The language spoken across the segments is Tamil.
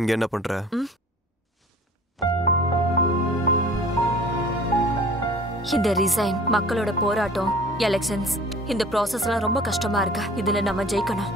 இங்க என்ன பண்ற? இந்த ரிசைன் மக்களோட போராட்டம் எலெக்ஷன்ஸ் இந்த ப்ராசஸ்லாம் ரொம்ப கஷ்டமா இருக்கு. இதுல நம்ம ஜெயிக்கணும்.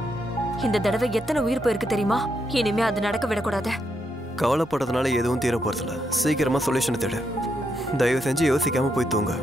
இந்த தடவை எத்தனை உயிர் போயிருக்கு தெரியுமா? இனிமே அது நடக்க விடக்கூடாது. கவலைப்படுறதுனால எதுவும் தீர போறதில்ல. சீக்கிரமா சொல்யூஷன் தேடு. தயவு செஞ்சு யோசிக்காம போய் தூங்க.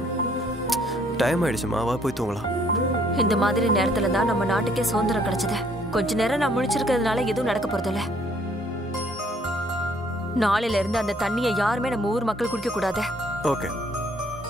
டைம் ஆயிடுச்சுமா வா போய் தூங்கலாம். இந்த மாதிரி நேரத்துல தான் நம்ம நாட்டுக்கே சுதந்திரம் கிடைச்சது. கொஞ்ச நேரம் நான் முழிச்சிருக்கிறதுனால எதுவும் நடக்க போறதில்ல. நாளையில இருந்து அந்த தண்ணியை யாருமே நம்ம ஊர் மக்கள் குடிக்க கூடாது ஓகே.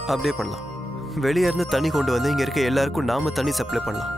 அப்படியே பண்ணலாம். வெளியே இருந்து தண்ணி கொண்டு வந்து இங்க இருக்க எல்லாருக்கும் நாம தண்ணி சப்ளை பண்ணலாம்.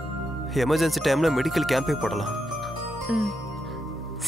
எமர்ஜென்சி டைம்ல மெடிக்கல் கேம்பே போடலாம். ம்.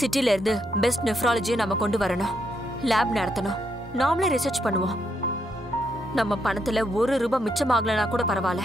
சிட்டில இருந்து பெஸ்ட் நெஃப்ராலஜியை நம்ம கொண்டு வரணும். லேப் நடத்தணும். நாமளே ரிசர்ச் பண்ணுவோம். நம்ம பணத்துல ஒரு ரூபாய் மிச்சமாகலனா கூட பரவாயில்ல.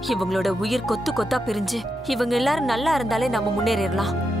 இவங்களோட உயிர் கொத்து கொத்தா பிரிஞ்சு இவங்க எல்லாரும் நல்லா இருந்தாலே நம்ம முன்னேறிடலாம்.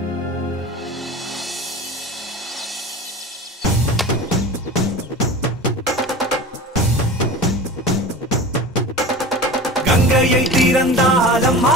கங்கையை திறந்தாலம்மா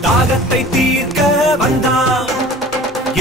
தாகத்தை தீர்க்க வந்தா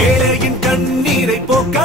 ஏழையின் கண்ணீரை போக்க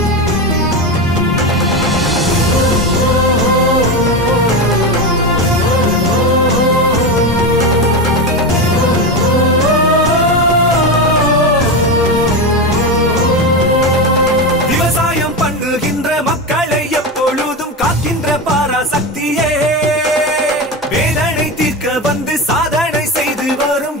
varım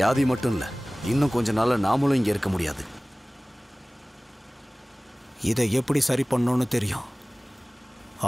வியாதி மட்டும் இல்ல. இன்னும் கொஞ்ச நாள்ல நாமளும் இங்க இருக்க முடியாது. இதை எப்படி சரி பண்ணணும்னு தெரியும்.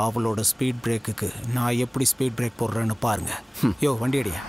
அவளோட ஸ்பீட் பிரேக்குக்கு நான் எப்படி ஸ்பீட் பிரேக் போடுறேன்னு பாருங்க. யோ வண்டி அடியா?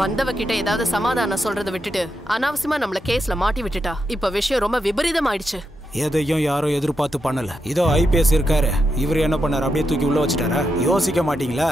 வந்தவ கிட்ட ஏதாவது சமாதானம் சொல்றதை விட்டுட்டு அனாவசியமா நம்மள கேஸ்ல மாட்டி விட்டுட்டா. இப்ப விஷயம் ரொம்ப விபரீதம் ஆயிடுச்சு எதையும் யாரும் எதிர்பார்த்து பண்ணல. இதோ ஐபிஎஸ் இருக்காரு. இவர் என்ன பண்ணாரு? அப்படியே தூக்கி உள்ள வச்சுட்டாரா? யோசிக்க மாட்டீங்களா?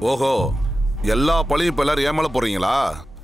ஓஹோ எல்லா பழியும் இப்ப எல்லாரும் ஏமால போறீங்களா?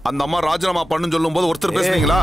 அந்த அம்மா ராஜினாமா பண்ணுன்னு சொல்லும் போது ஒருத்தர் பேசுறீங்களா?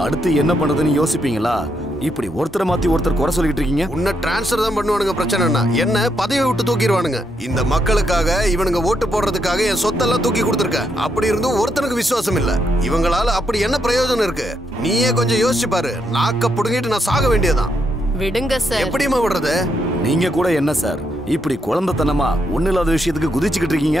அடுத்து என்ன பண்றதுன்னு யோசிப்பீங்களா? இப்படி ஒருத்தரை மாத்தி ஒருத்தர் குறை சொல்லிட்டு இருக்கீங்க? உன்னை டிரான்ஸ்ஃபர் தான் பண்ணுவானுங்க பிரச்சனைனா என்ன பதவியை விட்டு தூக்கிடுவானுங்க. இந்த மக்களுக்காக இவனுங்க ஓட்டு போடுறதுக்காக என் சொத்தெல்லாம் தூக்கி கொடுத்துருக்க. அப்படி இருந்தும் ஒருத்தனுக்கு விசுவாசம் இல்ல. இவங்களால அப்படி என்ன பிரயோஜனம் இருக்கு? நீயே கொஞ்சம் யோசிச்சு பாரு. நாக்க புடுங்கிட்டு நான் சாக வேண்டியதுதான். விடுங்க சார் எப்படிமா விடுறது? நீங்க கூட என்ன சார் இப்படி குழந்தைத்தனமா ஒண்ணு இல்லாத விஷயத்துக்கு குதிச்சுக்கிட்டு இருக்கீங்க?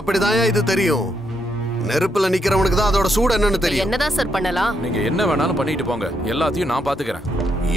அப்படிதான் இது தெரியும். நெருப்புல நிக்கிறவனுக்கு தான் அதோட சூடு என்னன்னு தெரியும். என்னதான் சார் பண்ணலாம்? நீங்க என்ன வேணாலும் பண்ணிட்டு போங்க. எல்லாத்தையும் நான் பாத்துக்கிறேன்.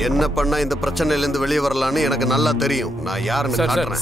என்ன பண்ணா இந்த பிரச்சனையில இருந்து வெளியே வரலாம்னு எனக்கு நல்லா தெரியும். நான் யாருன்னு. காட்டுறேன்.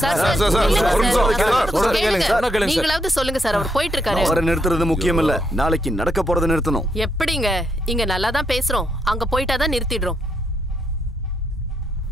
நீங்களாவது சொல்லுங்க சார் அவர் போயிட்டு இருக்காரு. அவரை நிறுத்துறது முக்கியம் இல்ல நாளைக்கு நடக்க போறதை நிறுத்தணும். எப்படிங்க? இங்க நல்லா தான் பேசுறோம். அங்க போயிட்டாதான் நிறுத்திடுறோம்.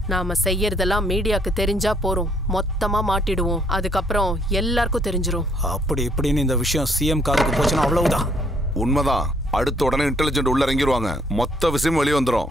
நாம செய்யறதெல்லாம் மீடியாக்கு தெரிஞ்சா போறோம். மொத்தமா மாட்டிடுவோம். அதுக்கப்புறம் எல்லாருக்கும் தெரிஞ்சிரும். அப்படி இப்படின்னு இந்த விஷயம் சிஎம் காதுக்கு போச்சுன்னா அவ்வளவுதான். உண்மைதான். அடுத்த உடனே இன்டெலிஜென்ட் உள்ள இறங்கிடுவாங்க மொத்த விஷயம் வெளியே வந்துரும்.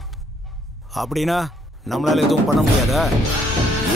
அப்படின்னா நம்மளால எதுவும் பண்ண முடியாதா?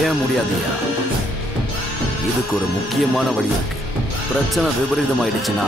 ஏன் முடியாதுயா இதுக்கு ஒரு முக்கியமான வழி இருக்கு. பிரச்சனை விபரீதமாயிடுச்சுன்னா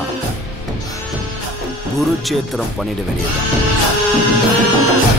குருட்சேத்திரம் பண்ணிட வேண்டியதுதான்.